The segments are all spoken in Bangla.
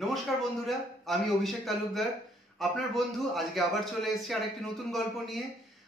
নমস্কার বন্ধুরা, আমি অভিষেক তালুকদার। আপনার বন্ধু আজকে আবার চলে এসেছি আর একটি নতুন গল্প নিয়ে।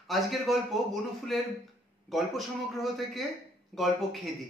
আজকের গল্প বনফুলের গল্প সমগ্রহ থেকে গল্প খেদি।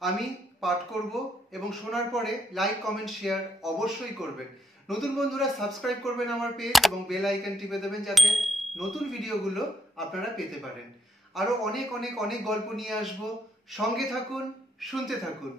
আমি পাঠ করব এবং শোনার পরে লাইক, কমেন্ট, শেয়ার অবশ্যই করবেন। নতুন বন্ধুরা, সাবস্ক্রাইব করবেন আমার পেজ এবং বেল আইকন টিপে দেবেন যাতে নতুন ভিডিওগুলো আপনারা পেতে পারেন। আরও অনেক অনেক অনেক গল্প নিয়ে আসব। সঙ্গে থাকুন, শুনতে থাকুন।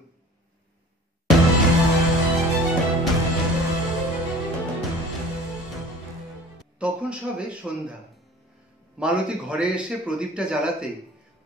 তখন সবে সন্ধ্যা। মালতী ঘরে এসে প্রদীপটা জ্বালাতে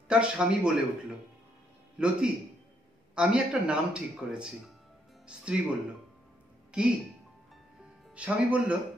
তার স্বামী বলে উঠল, লতি, আমি একটা নাম ঠিক করেছি। স্ত্রী বলল, কি? স্বামী বলল,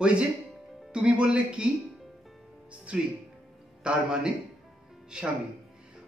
ওই যে, তুমি বললে কি? স্ত্রী, তার মানে? স্বামী,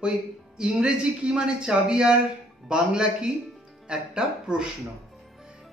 ওই ইংরেজি কি মানে চাবি আর বাংলা কি? একটা প্রশ্ন।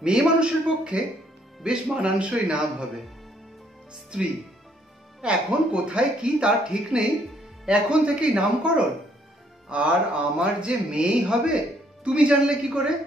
মেয়ে মানুষের পক্ষে বেশ মানানসই নাম হবে। স্ত্রী। এখন কোথায় কি তার ঠিক নেই, এখন থেকেই নামকরণ। আর আমার যে মেয়েই হবে, তুমি জানলে কি করে?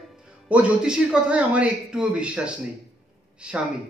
ও জ্যোতিষীর কথায় আমার একটুও বিশ্বাস নেই। স্বামী।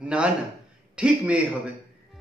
না না, ঠিক মেয়ে হবে।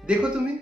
দেখো তুমি,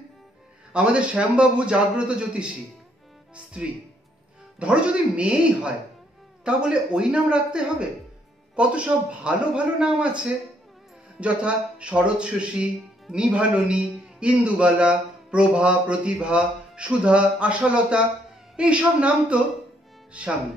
আমাদের শ্যামবাবু জাগ্রত জ্যোতিষী, স্ত্রী। ধরো যদি মেয়েই হয় তা বলে ওই নাম রাখতে হবে। কত সব ভালো ভালো নাম আছে। যথা শরৎ শশী নিভাননী, ইন্দুবালা, প্রভা, প্রতিভা, সুধা, আশালতা, এইসব নাম তো স্বামী।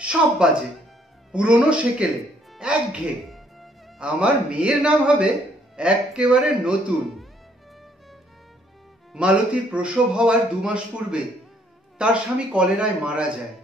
সব বাজে, পুরনো সেকেলে একঘে আমার মেয়ের নাম হবে একেবারে নতুন। মালতীর প্রসব হওয়ার দু মাস পূর্বে তার স্বামী কলেরায় মারা যায়।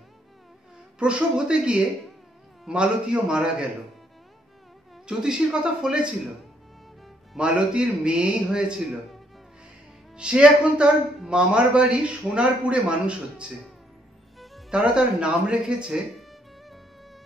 প্রসব হতে গিয়ে মালতীও মারা গেল। জ্যোতিষীর কথা ফলেছিল। মালতীর মেয়েই হয়েছিল। সে এখন তার মামার বাড়ি সোনারপুরে মানুষ হচ্ছে। তারা তার নাম রেখেছে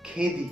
খেদি।